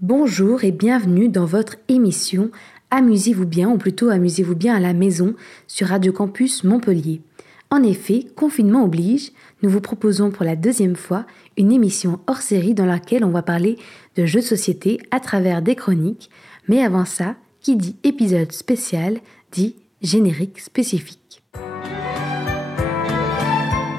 Bonjour et bienvenue dans votre émission Amusez-vous bien, ou plutôt Amusez-vous bien à la maison sur Radio Campus Montpellier. En effet, confinement oblige, nous vous proposons pour la deuxième fois une émission hors série dans laquelle on va parler de jeux de société à travers des chroniques, mais avant ça, qui dit épisode spécial dit générique spécifique.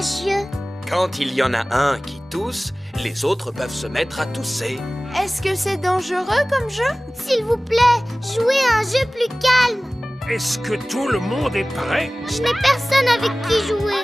Contagieux Quand il y en a un qui tousse, les autres peuvent se mettre à tousser. Est-ce que c'est dangereux comme jeu? S'il vous plaît, jouez à un jeu plus calme. Est-ce que tout le monde est prêt? Je n'ai personne avec qui jouer.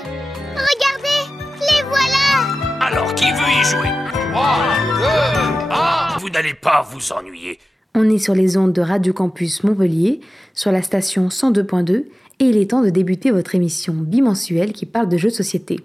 Regardez, les voilà. Alors qui veut y jouer? 3, 2, 1 Vous n'allez pas vous ennuyer. On est sur les ondes de Radio Campus Montpellier, sur la station 102.2, et il est temps de débuter votre émission bimensuelle qui parle de jeux de société.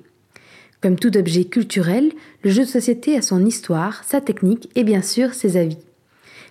Comme tout objet culturel, le jeu de société a son histoire, sa technique et bien sûr ses avis.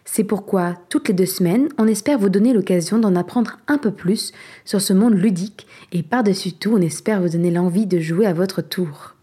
C'est pourquoi, toutes les deux semaines, on espère vous donner l'occasion d'en apprendre un peu plus sur ce monde ludique et par-dessus tout, on espère vous donner l'envie de jouer à votre tour.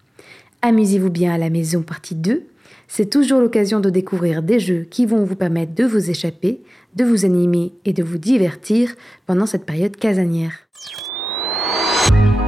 Amusez-vous bien à la maison partie 2. C'est toujours l'occasion de découvrir des jeux qui vont vous permettre de vous échapper, de vous animer et de vous divertir pendant cette période casanière.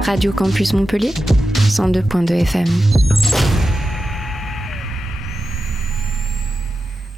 Radio Campus Montpellier, 102.2 FM.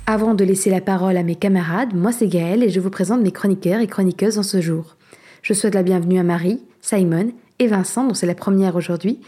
Avant de laisser la parole à mes camarades, moi c'est Gaëlle et je vous présente mes chroniqueurs et chroniqueuses en ce jour. Je souhaite la bienvenue à Marie, Simon et Vincent, dont c'est la première aujourd'hui,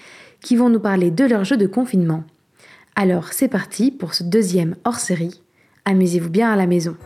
qui vont nous parler de leur jeu de confinement. Alors c'est parti pour ce deuxième hors-série. Amusez-vous bien à la maison.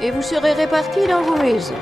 Et vous serez répartis dans vos maisons.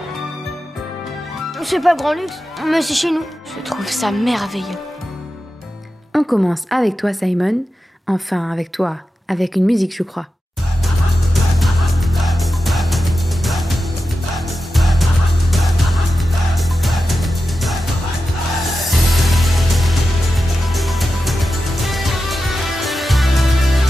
C'est pas grand luxe, mais c'est chez nous. Je trouve ça merveilleux. On commence avec toi Simon, enfin avec toi, avec une musique je crois.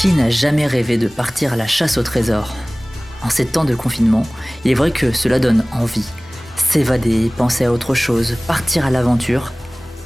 Qui n'a jamais rêvé de partir à la chasse au trésor En ces temps de confinement, il est vrai que cela donne envie. S'évader, penser à autre chose, partir à l'aventure.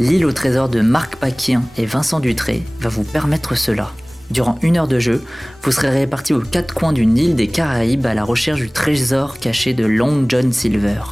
L'île au trésor de Marc Paquin et Vincent Dutré va vous permettre cela. Durant une heure de jeu, vous serez répartis aux quatre coins d'une île des Caraïbes à la recherche du trésor caché de Long John Silver.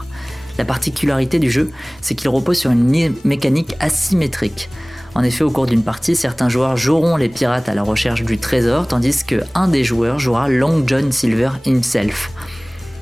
La particularité du jeu, c'est qu'il repose sur une mé- mécanique asymétrique. En effet, au cours d'une partie, certains joueurs joueront les pirates à la recherche du trésor, tandis que un des joueurs jouera Long John Silver himself.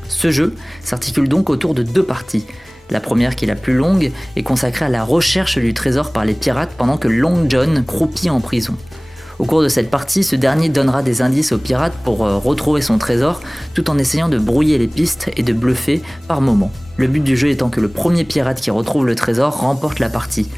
Ce jeu s'articule donc autour de deux parties. La première, qui est la plus longue, est consacrée à la recherche du trésor par les pirates pendant que Long John croupit en prison. Au cours de cette partie, ce dernier donnera des indices aux pirates pour euh, retrouver son trésor, tout en essayant de brouiller les pistes et de bluffer par moments. Le but du jeu étant que le premier pirate qui retrouve le trésor remporte la partie.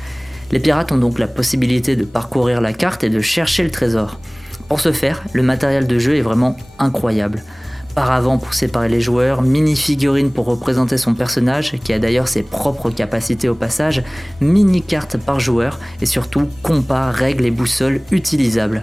Les pirates ont donc la possibilité de parcourir la carte et de chercher le trésor. Pour ce faire, le matériel de jeu est vraiment incroyable. Paravent pour séparer les joueurs, mini-figurines pour représenter son personnage, qui a d'ailleurs ses propres capacités au passage, mini-cartes par joueur, et surtout compas, règles et boussoles utilisables.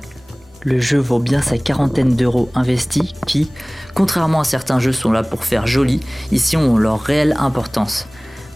Le jeu vaut bien sa quarantaine d'euros investis qui, contrairement à certains jeux sont là pour faire joli, ici ont leur réelle importance.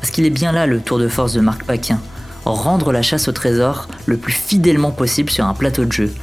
Parce qu'il est bien là le tour de force de Marc Paquin, rendre la chasse au trésor le plus fidèlement possible sur un plateau de jeu.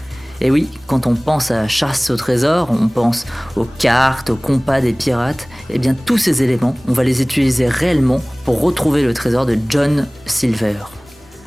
Et oui, quand on pense à chasse au trésor, on pense aux cartes, aux compas des pirates, et bien tous ces éléments, on va les utiliser réellement pour retrouver le trésor de John Silver.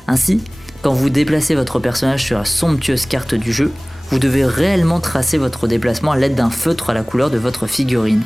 Ainsi, quand vous déplacez votre personnage sur la somptueuse carte du jeu, vous devez réellement tracer votre déplacement à l'aide d'un feutre à la couleur de votre figurine.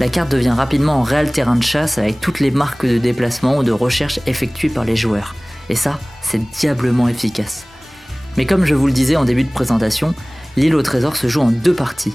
La carte devient rapidement un réel terrain de chasse avec toutes les marques de déplacement ou de recherche effectuées par les joueurs. Et ça, c'est diablement efficace. Mais comme je vous le disais en début de présentation, l'île au trésor se joue en deux parties.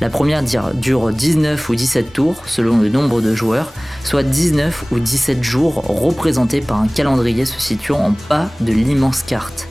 La première dure- dure 19 ou 17 tours selon le nombre de joueurs, soit 19 ou 17 jours représentés par un calendrier se situant en bas de l'immense carte.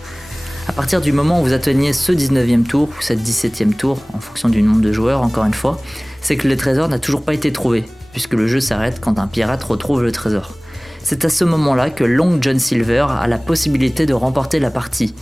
À partir du moment où vous atteignez ce 19e tour ou cette 17e tour, en fonction du nombre de joueurs encore une fois, c'est que le trésor n'a toujours pas été trouvé, puisque le jeu s'arrête quand un pirate retrouve le trésor. C'est à ce moment-là que Long John Silver a la possibilité de remporter la partie.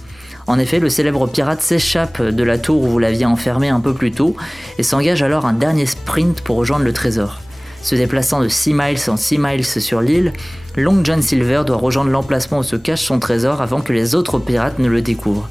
En effet, le célèbre pirate s'échappe de la tour où vous l'aviez enfermé un peu plus tôt et s'engage alors un dernier sprint pour rejoindre le trésor. Se déplaçant de 6 miles en 6 miles sur l'île, Long John Silver doit rejoindre l'emplacement où se cache son trésor avant que les autres pirates ne le découvrent.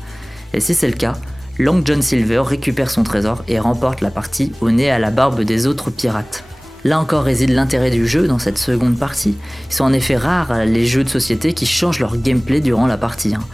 Et si c'est le cas, Long John Silver récupère son trésor et remporte la partie au nez à la barbe des autres pirates. Là encore réside l'intérêt du jeu dans cette seconde partie. Ils sont en effet rares les jeux de société qui changent leur gameplay durant la partie. hein.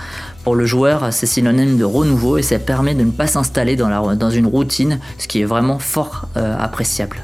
Pour le joueur, c'est synonyme de renouveau et ça permet de ne pas s'installer dans, une routine, ce qui est vraiment fort euh, appréciable.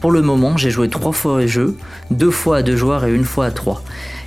Pour le moment, j'ai joué trois fois au jeu, deux fois à deux joueurs et une fois à trois.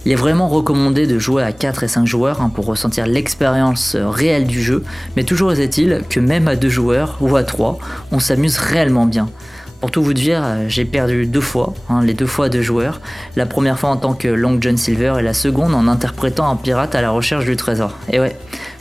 Il est vraiment recommandé de jouer à 4 et 5 joueurs hein, pour ressentir l'expérience euh, réelle du jeu, mais toujours est-il que même à deux joueurs ou à trois, on s'amuse réellement bien. Pour tout vous dire, euh, j'ai perdu deux fois, hein, les deux fois deux joueurs. La première fois en tant que Long John Silver et la seconde en interprétant un pirate à la recherche du trésor. Et ouais,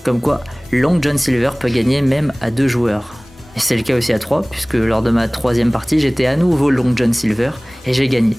comme quoi Long John Silver peut gagner même à deux joueurs. Et c'est le cas aussi à 3, puisque lors de ma troisième partie, j'étais à nouveau Long John Silver et j'ai gagné.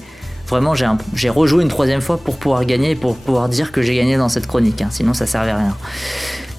Vraiment, j'ai rejoué une troisième fois pour pouvoir gagner et pour pouvoir dire que j'ai gagné dans cette chronique, hein, sinon ça servait à rien.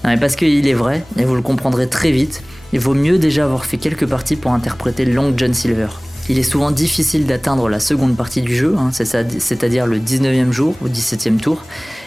Non, mais parce qu'il est vrai, et vous le comprendrez très vite, il vaut mieux déjà avoir fait quelques parties pour interpréter Long John Silver. Il est souvent difficile d'atteindre la seconde partie du jeu, hein, c'est-à-dire le 19e jour ou 17e tour,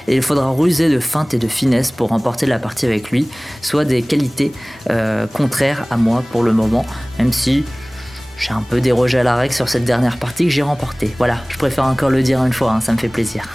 et il faudra ruser de feinte et de finesse pour remporter la partie avec lui, soit des qualités euh, contraires à moi pour le moment, même si j'ai un peu dérogé à la règle sur cette dernière partie que j'ai remportée. Voilà, je préfère encore le dire une fois, hein, ça me fait plaisir.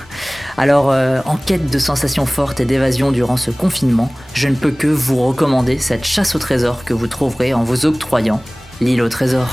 Alors, euh, en quête de sensations fortes et d'évasion durant ce confinement, je ne peux que vous recommander cette chasse au trésor que vous trouverez en vous octroyant l'île au trésor.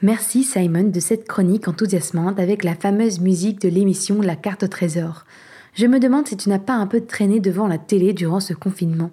Merci Simon de cette chronique enthousiasmante avec la fameuse musique de l'émission La carte au trésor. Je me demande si tu n'as pas un peu traîné devant la télé durant ce confinement.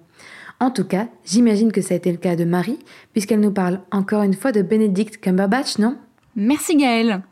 En tout cas, j'imagine que ça a été le cas de Marie, puisqu'elle nous parle encore une fois de Benedict Cumberbatch, non? Merci Gaël.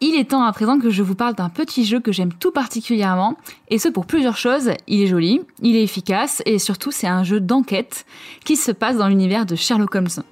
Il est temps à présent que je vous parle d'un petit jeu que j'aime tout particulièrement, et ce pour plusieurs choses. Il est joli, il est efficace, et surtout c'est un jeu d'enquête qui se passe dans l'univers de Sherlock Holmes.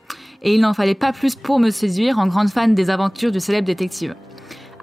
Et il n'en fallait pas plus pour me séduire en grande fan des aventures du célèbre détective.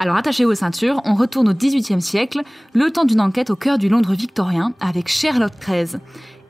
Alors attachez vos ceintures, on retourne au XVIIIe siècle, le temps d'une enquête au cœur du Londres victorien avec Sherlock XIII.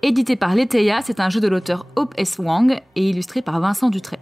Édité par Leteia, c'est un jeu de l'auteur Hope S. Wang et illustré par Vincent Dutray.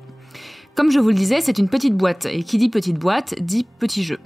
Comme je vous le disais, c'est une petite boîte, et qui dit petite boîte dit petit jeu.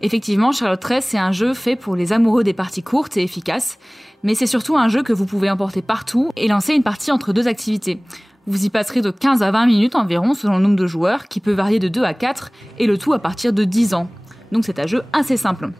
Effectivement, Charlotte 13, c'est un jeu fait pour les amoureux des parties courtes et efficaces, mais c'est surtout un jeu que vous pouvez emporter partout et lancer une partie entre deux activités. Vous y passerez de 15 à 20 minutes environ selon le nombre de joueurs, qui peut varier de 2 à 4, et le tout à partir de 10 ans. Donc c'est un jeu assez simple.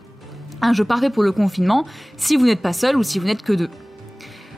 Un jeu parfait pour le confinement, si vous n'êtes pas seul ou si vous n'êtes que deux.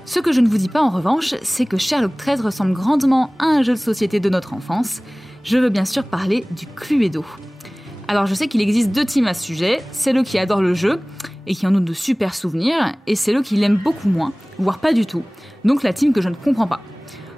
Ce que je ne vous dis pas en revanche, c'est que Sherlock 13 ressemble grandement à un jeu de société de notre enfance. Je veux bien sûr parler du Cluedo. Alors je sais qu'il existe deux teams à ce sujet, c'est qui adore le jeu et qui en ont de super souvenirs, et c'est le qui l'aime beaucoup moins, voire pas du tout. Donc la team que je ne comprends pas.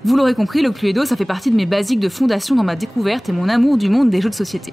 Vous l'aurez compris, le Cluedo ça fait partie de mes basiques de fondation dans ma découverte et mon amour du monde des jeux de société.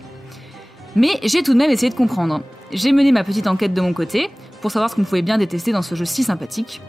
Mais j'ai tout de même essayé de comprendre. J'ai mené ma petite enquête de mon côté, pour savoir ce qu'on pouvait bien détester dans ce jeu si sympathique.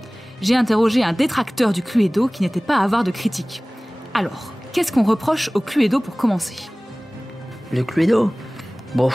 J'ai interrogé un détracteur du Cluedo qui n'était pas avare de critiques. Alors, qu'est-ce qu'on reproche au Cluedo pour commencer? Le Cluedo? Bon.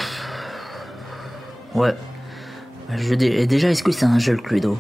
Ouais. Déjà, est-ce que c'est un jeu le Cluedo?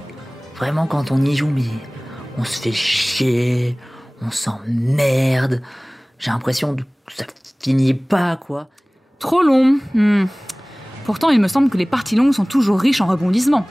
Vraiment, quand on y joue, on se fait chier, on s'emmerde. J'ai l'impression que ça finit pas, quoi. Trop long Hmm. Pourtant, il me semble que les parties longues sont toujours riches en rebondissements.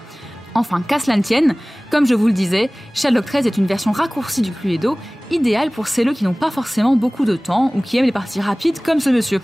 Enfin, qu'à cela ne tienne, comme je vous le disais, Sherlock 13 est une version raccourcie du Cluedo, idéale pour celles qui n'ont pas forcément beaucoup de temps ou qui aiment les parties rapides comme ce monsieur.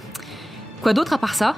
Quoi d'autre à part ça?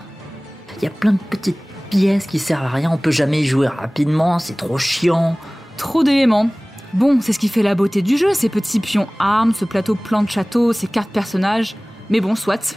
Il y a plein de petites pièces qui servent à rien, on peut jamais y jouer rapidement, c'est trop chiant. Trop d'éléments. Bon, c'est ce qui fait la beauté du jeu, ces petits pions armes, ce plateau plan de château, ces cartes personnages. Mais bon, soit.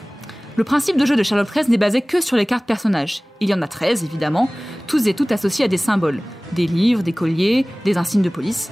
Le principe de jeu de Sherlock 13 n'est basé que sur les cartes personnages. Il y en a 13, évidemment, tous et toutes associés à des symboles. Des livres, des colliers, des insignes de police.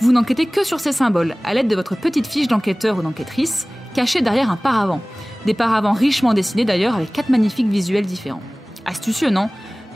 Vous n'enquêtez que sur ces symboles, à l'aide de votre petite fiche d'enquêteur ou d'enquêtrice, cachée derrière un paravent. Des paravents richement dessinés d'ailleurs avec quatre magnifiques visuels différents. Astucieux, non?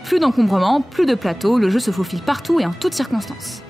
Plus d'encombrement, plus de plateau, le jeu se faufile partout et en toutes circonstances.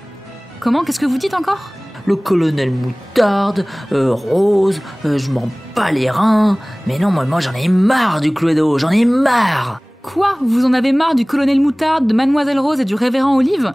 Comment? Qu'est-ce que vous dites encore? Le colonel moutarde, euh, rose, euh, je m'en bats les reins. Mais non, moi, j'en ai marre du Cluedo, j'en ai marre. Quoi? Vous en avez marre du colonel Moutarde, de Mademoiselle Rose et du révérend Olive?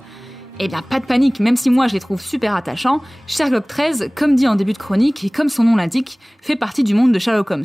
Eh bien, pas de panique, même si moi je les trouve super attachants, Sherlock XIII, comme dit en début de chronique et comme son nom l'indique, fait partie du monde de Sherlock Holmes.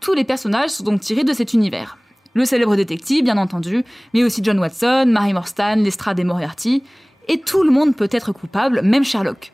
Tous les personnages sont donc tirés de cet univers. Le célèbre détective, bien entendu, mais aussi John Watson, Mary Morstan, Lestrade et Moriarty, et tout le monde peut être coupable, même Sherlock.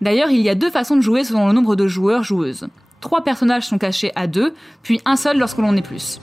D'ailleurs, il y a deux façons de jouer selon le nombre de joueurs-joueuses. Trois personnages sont cachés à deux, puis un seul lorsque l'on est plus.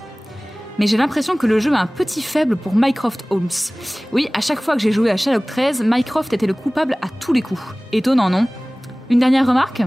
Mais j'ai l'impression que le jeu a un petit faible pour Mycroft Holmes. Oui, à chaque fois que j'ai joué à Sherlock 13, Mycroft était le coupable à tous les coups. Étonnant, non? Une dernière remarque?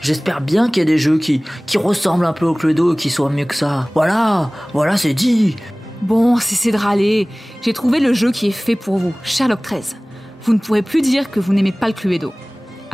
J'espère bien qu'il y a des jeux qui, qui ressemblent un peu au Cluedo et qui soient mieux que ça. Voilà, voilà, c'est dit. Bon, cessez de râler. J'ai trouvé le jeu qui est fait pour vous, Sherlock 13. Vous ne pourrez plus dire que vous n'aimez pas le Cluedo.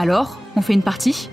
Alors, on fait une partie?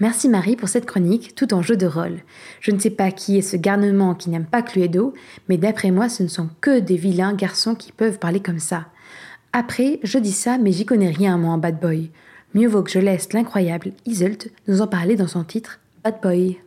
Merci Marie pour cette chronique, tout en jeu de rôle. Je ne sais pas qui est ce garnement qui n'aime pas Cluedo, mais d'après moi, ce ne sont que des vilains garçons qui peuvent parler comme ça. Après, je dis ça, mais j'y connais rien, moi, en Bad Boy. Mieux vaut que je laisse l'incroyable Iseult nous en parler dans son titre Bad Boy.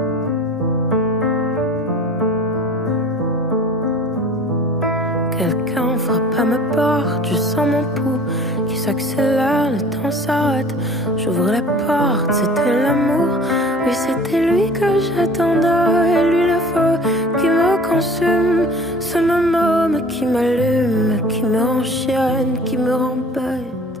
Je sens mon pouls qui s'accélère, le temps s'arrête. J'ouvre la porte, c'était l'amour. Oui, c'était lui que j'attendais. Et lui, le feu qui me consume. Ce homme qui m'allume, qui me enchaîne, qui me rend bête.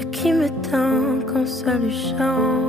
Et qui m'éteint quand ça lui chante.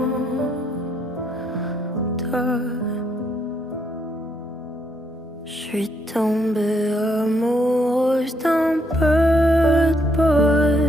Bad boy.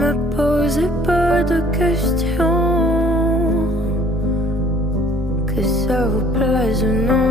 Me posez pas de questions. Que ça vous plaise ou non,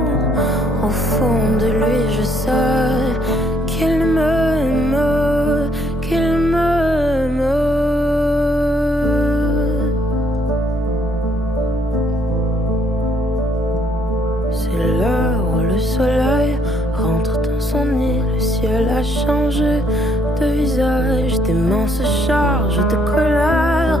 de visage, d'immenses charges de colère.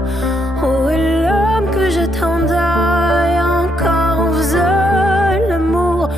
Où est l'homme que j'attendais encore on faisait l'amour?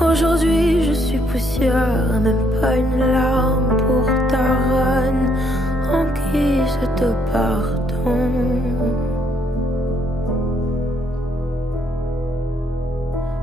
Aujourd'hui, je suis poussière, même pas une larme pour ta reine en guise de pardon.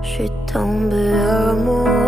Je suis tombée amoureuse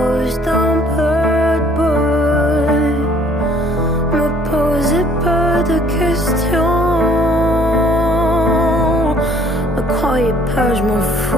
pas, je m'en fous.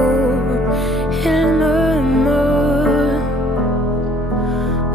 Il m'aime.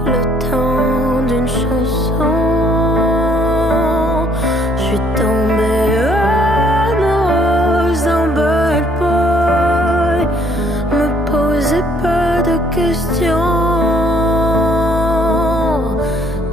Le temps d'une chanson. Je suis tombée amoureuse d'un bad boy. Me posez pas de questions.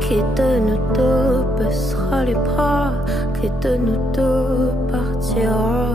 Qui de nous deux baissera les bras? Qui de nous deux partira?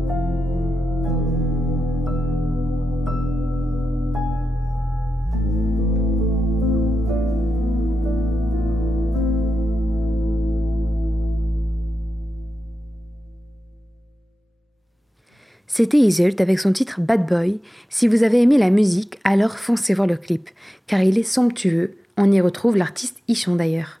C'était Iseult avec son titre Bad Boy. Si vous avez aimé la musique, alors foncez voir le clip, car il est somptueux. On y retrouve l'artiste Ichon d'ailleurs.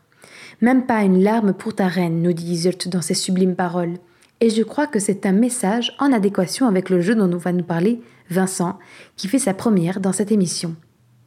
Même pas une larme pour ta reine, nous dit Iseult dans ses sublimes paroles. Et je crois que c'est un message en adéquation avec le jeu dont nous va nous parler Vincent, qui fait sa première dans cette émission.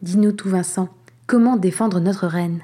Dis-nous tout Vincent, comment défendre notre reine?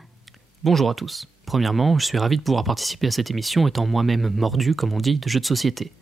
Bonjour à tous. Premièrement, je suis ravi de pouvoir participer à cette émission étant moi-même mordu, comme on dit, de jeux de société.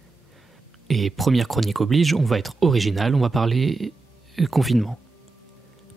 Et première chronique oblige, on va être original, on va parler euh, confinement.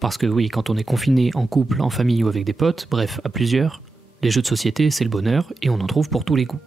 Parce que oui, quand on est confiné en couple, en famille ou avec des potes, bref, à plusieurs, les jeux de société, c'est le bonheur et on en trouve pour tous les goûts.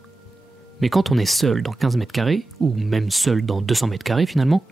Mais quand on est seul dans 15 mètres carrés, ou même seul dans 200 mètres carrés finalement,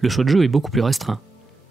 le choix de jeu est beaucoup plus restreint.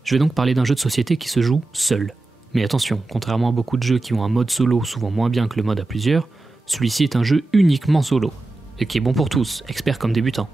Je vais donc parler d'un jeu de société qui se joue seul. Mais attention, contrairement à beaucoup de jeux qui ont un mode solo souvent moins bien que le mode à plusieurs, celui-ci est un jeu uniquement solo, et qui est bon pour tous, experts comme débutants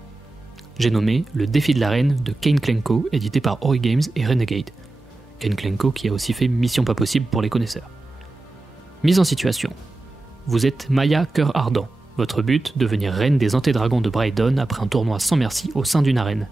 j'ai nommé Le défi de la reine de Kane Klenko, édité par Ori Games et Renegade. Kane Klenko qui a aussi fait Mission pas possible pour les connaisseurs. Mise en situation. Vous êtes Maya Cœur Ardent. Votre but, devenir reine des antédragons de Brydon après un tournoi sans merci au sein d'une arène.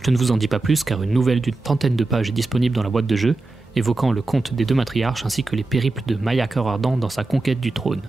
Je ne vous en dis pas plus car une nouvelle d'une trentaine de pages est disponible dans la boîte de jeu, évoquant le conte des deux matriarches ainsi que les périples de Maya Cœur Ardent dans sa conquête du trône.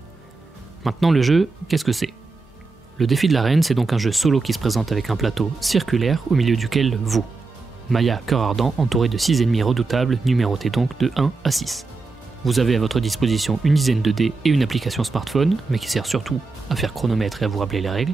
Maintenant le jeu, qu'est-ce que c'est? Le défi de la reine, c'est donc un jeu solo qui se présente avec un plateau circulaire au milieu duquel vous, Maya Cœur Ardent, entouré de 6 ennemis redoutables, numérotés donc de 1 à 6. Vous avez à votre disposition une dizaine de dés et une application smartphone, mais qui sert surtout à faire chronomètre et à vous rappeler les règles.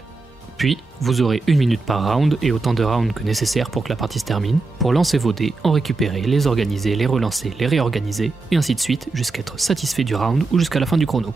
Puis, vous aurez une minute par round et autant de rounds que nécessaire pour que la partie se termine, pour lancer vos dés, en récupérer, les organiser, les relancer, les réorganiser, et ainsi de suite jusqu'à être satisfait du round ou jusqu'à la fin du chrono.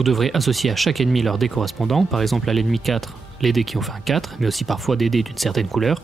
Vous devrez associer à chaque ennemi leur dé correspondant, par exemple à l'ennemi 4, les dés qui ont fait un 4, mais aussi parfois des dés d'une certaine couleur.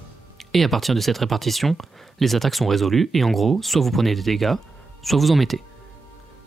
Et à partir de cette répartition, les attaques sont résolues, et en gros, soit vous prenez des dégâts, soit vous en mettez.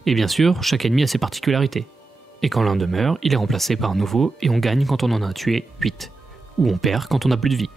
Et bien sûr, chaque ennemi a ses particularités. Et quand l'un demeure, il est remplacé par un nouveau, et on gagne quand on en a tué 8. Ou on perd quand on n'a plus de vie.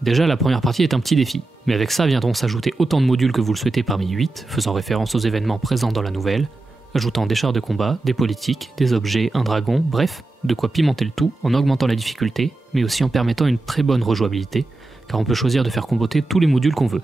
Déjà, la première partie est un petit défi, mais avec ça viendront s'ajouter autant de modules que vous le souhaitez parmi 8, faisant référence aux événements présents dans la nouvelle, ajoutant des chars de combat, des politiques, des objets, un dragon, bref, de quoi pimenter le tout en augmentant la difficulté, mais aussi en permettant une très bonne rejouabilité, car on peut choisir de faire comboter tous les modules qu'on veut.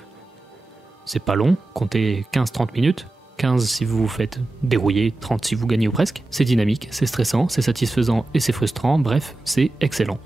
C'est pas long, comptez 15-30 minutes, 15 si vous vous faites dérouiller, 30 si vous gagnez ou presque. C'est dynamique, c'est stressant, c'est satisfaisant et c'est frustrant, bref, c'est excellent.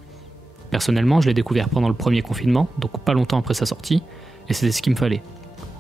Personnellement, je l'ai découvert pendant le premier confinement, donc pas longtemps après sa sortie, et c'était ce qu'il me fallait.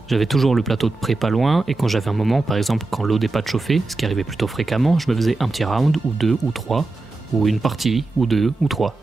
J'avais toujours le plateau de près pas loin, et quand j'avais un moment, par exemple quand l'eau n'est pas chauffée, ce qui arrivait plutôt fréquemment, je me faisais un petit round, ou deux, ou trois, ou une partie, ou deux, ou trois.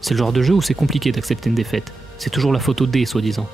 C'est le genre de jeu où c'est compliqué d'accepter une défaite. C'est toujours la photo D, soi-disant.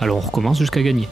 Alors on recommence jusqu'à gagner.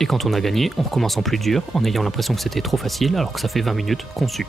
Et quand on a gagné, on recommence en plus dur, en ayant l'impression que c'était trop facile, alors que ça fait 20 minutes conçu.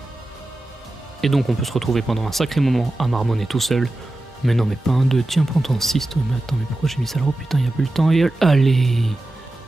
Et donc on peut se retrouver pendant un sacré moment à marmonner tout seul. Mais non, mais pas un 2, tiens, prends ton 6, toi, mais attends, mais pourquoi j'ai mis ça là? Oh putain, y a plus le temps, et allez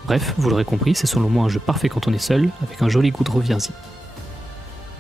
Bref, vous l'aurez compris, c'est selon moi un jeu parfait quand on est seul, avec un joli goût de reviens-y.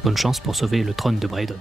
Bonne chance pour sauver le trône de Braydon.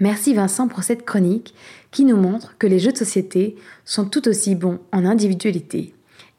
Merci Vincent pour cette chronique qui nous montre que les jeux de société sont tout aussi bons en individualité.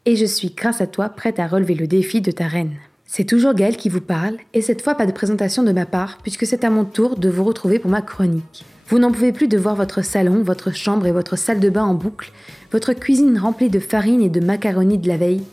Et je suis, grâce à toi, prête à relever le défi de ta reine. C'est toujours Gaël qui vous parle, et cette fois pas de présentation de ma part, puisque c'est à mon tour de vous retrouver pour ma chronique. Vous n'en pouvez plus de voir votre salon, votre chambre et votre salle de bain en boucle, votre cuisine remplie de farine et de macaroni de la veille.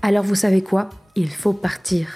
Alors vous savez quoi? Il faut partir.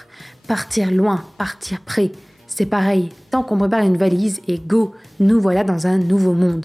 Partir loin, partir près. C'est pareil, tant qu'on prépare une valise et go, nous voilà dans un nouveau monde.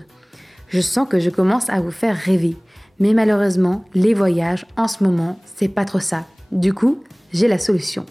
Je sens que je commence à vous faire rêver. Mais malheureusement, les voyages en ce moment, c'est pas trop ça. Du coup, j'ai la solution.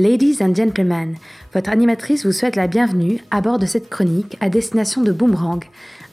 Ladies and gentlemen, votre animatrice vous souhaite la bienvenue à bord de cette chronique à destination de Boomerang.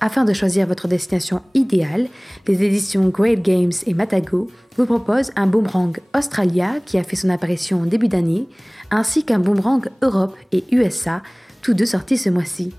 Afin de choisir votre destination idéale, les éditions Great Games et Matago vous proposent un Boomerang Australia qui a fait son apparition en début d'année, ainsi qu'un Boomerang Europe et USA, tous deux sortis ce mois-ci.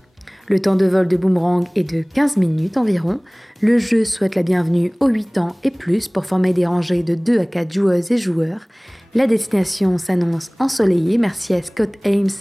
Le temps de vol de Boomerang est de 15 minutes environ. Le jeu souhaite la bienvenue aux 8 ans et plus pour former des rangées de 2 à 4 joueuses et joueurs. La destination s'annonce ensoleillée, merci à Scott Ames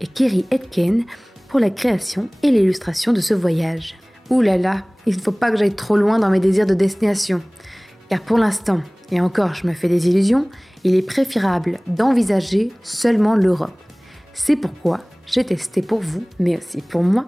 et Kerry Etken pour la création et l'illustration de ce voyage. Ouh là là, il ne faut pas que j'aille trop loin dans mes désirs de destination. Car pour l'instant, et encore je me fais des illusions, il est préférable d'envisager seulement l'Europe. C'est pourquoi j'ai testé pour vous, mais aussi pour moi,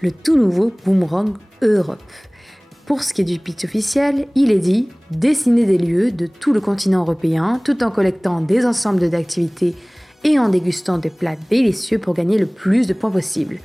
le tout nouveau Boomerang Europe. Pour ce qui est du pitch officiel, il est dit dessiner des lieux de tout le continent européen tout en collectant des ensembles d'activités et en dégustant des plats délicieux pour gagner le plus de points possible.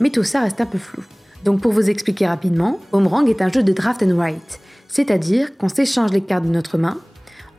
Mais tout ça reste un peu flou. Donc pour vous expliquer rapidement, Boomerang est un jeu de draft and write, c'est-à-dire qu'on s'échange les cartes de notre main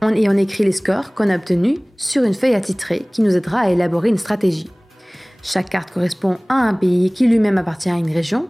et on écrit les scores qu'on a obtenus sur une feuille attitrée qui nous aidera à élaborer une stratégie. Chaque carte correspond à un pays qui lui-même appartient à une région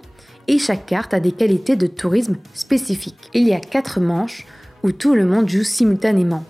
et chaque carte a des qualités de tourisme spécifiques. Il y a quatre manches où tout le monde joue simultanément.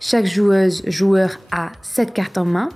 Chaque joueuse, joueur a 7 cartes en main.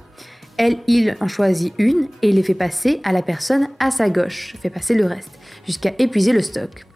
Elle, il en choisit une et les fait passer à la personne à sa gauche, fait passer le reste, jusqu'à épuiser le stock.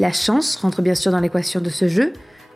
La chance rentre bien sûr dans l'équation de ce jeu,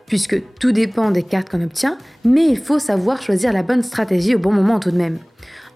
puisque tout dépend des cartes qu'on obtient, mais il faut savoir choisir la bonne stratégie au bon moment tout de même.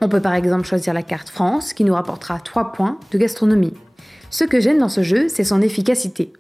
On peut par exemple choisir la carte France, qui nous rapportera 3 points de gastronomie. Ce que j'aime dans ce jeu, c'est son efficacité.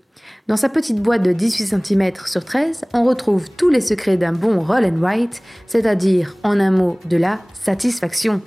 Dans sa petite boîte de 18 cm sur 13, on retrouve tous les secrets d'un bon roll and write, c'est-à-dire, en un mot, de la satisfaction.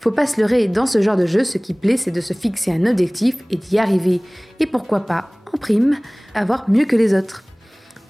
Faut pas se leurrer, dans ce genre de jeu, ce qui plaît, c'est de se fixer un objectif et d'y arriver. Et pourquoi pas, en prime, avoir mieux que les autres.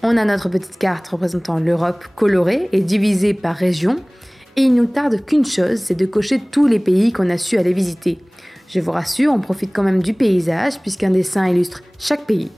On a notre petite carte représentant l'Europe colorée et divisée par région, et il nous tarde qu'une chose, c'est de cocher tous les pays qu'on a su aller visiter. Je vous rassure, on profite quand même du paysage puisqu'un dessin illustre chaque pays.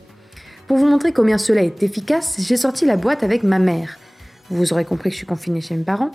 Pour vous montrer combien cela est efficace, j'ai sorti la boîte avec ma mère. Vous aurez compris que je suis confinée chez mes parents.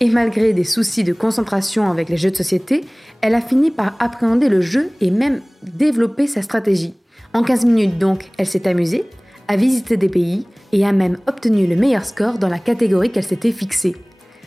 Et malgré des soucis de concentration avec les jeux de société, elle a fini par appréhender le jeu et même développer sa stratégie. En 15 minutes donc, elle s'est amusée, a visité des pays et a même obtenu le meilleur score dans la catégorie qu'elle s'était fixée.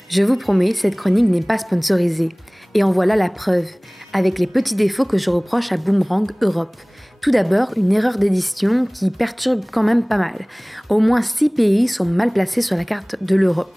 Je vous promets, cette chronique n'est pas sponsorisée. Et en voilà la preuve, avec les petits défauts que je reproche à Boomerang Europe. Tout d'abord, une erreur d'édition qui perturbe quand même pas mal. Au moins 6 pays sont mal placés sur la carte de l'Europe.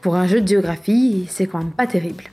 Pour un jeu de géographie, c'est quand même pas terrible.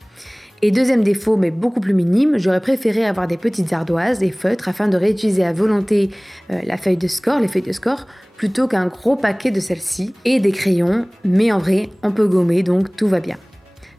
Et deuxième défaut, mais beaucoup plus minime, j'aurais préféré avoir des petites ardoises et feutres afin de réutiliser à volonté euh, la feuille de score, les feuilles de score, plutôt qu'un gros paquet de celles-ci, et des crayons, mais en vrai, on peut gommer, donc tout va bien.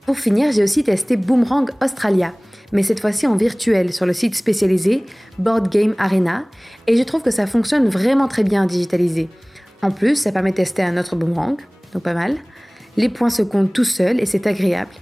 Pour finir, j'ai aussi testé Boomerang Australia, mais cette fois-ci en virtuel sur le site spécialisé Board Game Arena, et je trouve que ça fonctionne vraiment très bien digitalisé. En plus, ça permet de tester un autre boomerang, donc pas mal. Les points se comptent tout seuls et c'est agréable,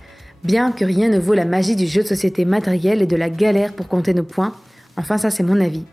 bien que rien ne vaut la magie du jeu de société matériel et de la galère pour compter nos points. Enfin, ça c'est mon avis.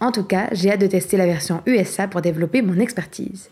En tout cas, j'ai hâte de tester la version USA pour développer mon expertise.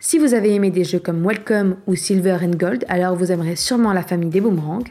Si vous avez aimé des jeux comme Welcome ou Silver and Gold, alors vous aimerez sûrement la famille des boomerangs.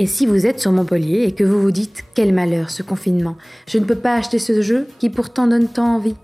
Et si vous êtes sur Montpellier et que vous vous dites quel malheur ce confinement, je ne peux pas acheter ce jeu qui pourtant donne tant envie.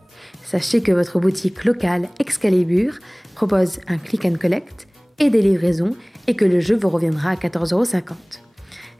Sachez que votre boutique locale Excalibur propose un click and collect et des livraisons et que le jeu vous reviendra à 14,50€.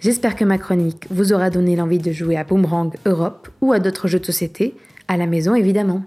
J'espère que ma chronique vous aura donné l'envie de jouer à Boomerang Europe ou à d'autres jeux de société, à la maison évidemment.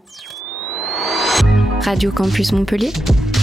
Radio Campus Montpellier,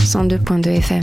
102.2 FM.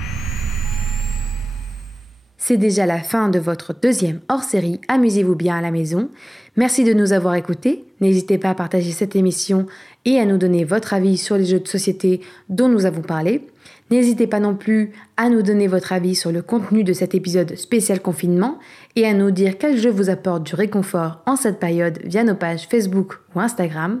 C'est déjà la fin de votre deuxième hors-série Amusez-vous bien à la maison. Merci de nous avoir écoutés. N'hésitez pas à partager cette émission et à nous donner votre avis sur les jeux de société dont nous avons parlé. N'hésitez pas non plus à nous donner votre avis sur le contenu de cet épisode spécial confinement et à nous dire quel jeu vous apporte du réconfort en cette période via nos pages Facebook ou Instagram.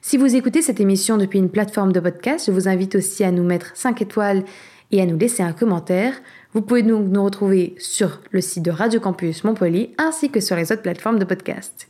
Si vous écoutez cette émission depuis une plateforme de podcast, je vous invite aussi à nous mettre 5 étoiles et à nous laisser un commentaire. Vous pouvez donc nous retrouver sur le site de Radio Campus Montpellier ainsi que sur les autres plateformes de podcast.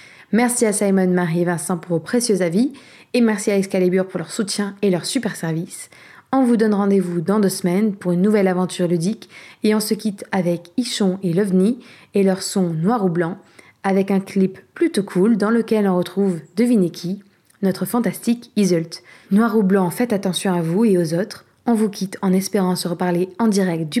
Merci à Simon, Marie et Vincent pour vos précieux avis et merci à Excalibur pour leur soutien et leur super service. On vous donne rendez-vous dans deux semaines pour une nouvelle aventure ludique et on se quitte avec Ichon et Lovni et leur son noir ou blanc avec un clip plutôt cool dans lequel on retrouve devinez qui, notre fantastique Isult. Noir ou blanc, faites attention à vous et aux autres. On vous quitte en espérant se reparler en direct du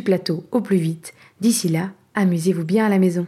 plateau au plus vite. D'ici là, amusez-vous bien à la maison.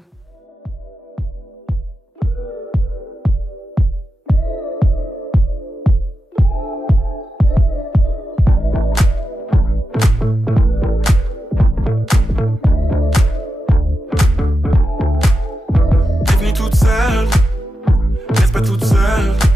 L'amour, viens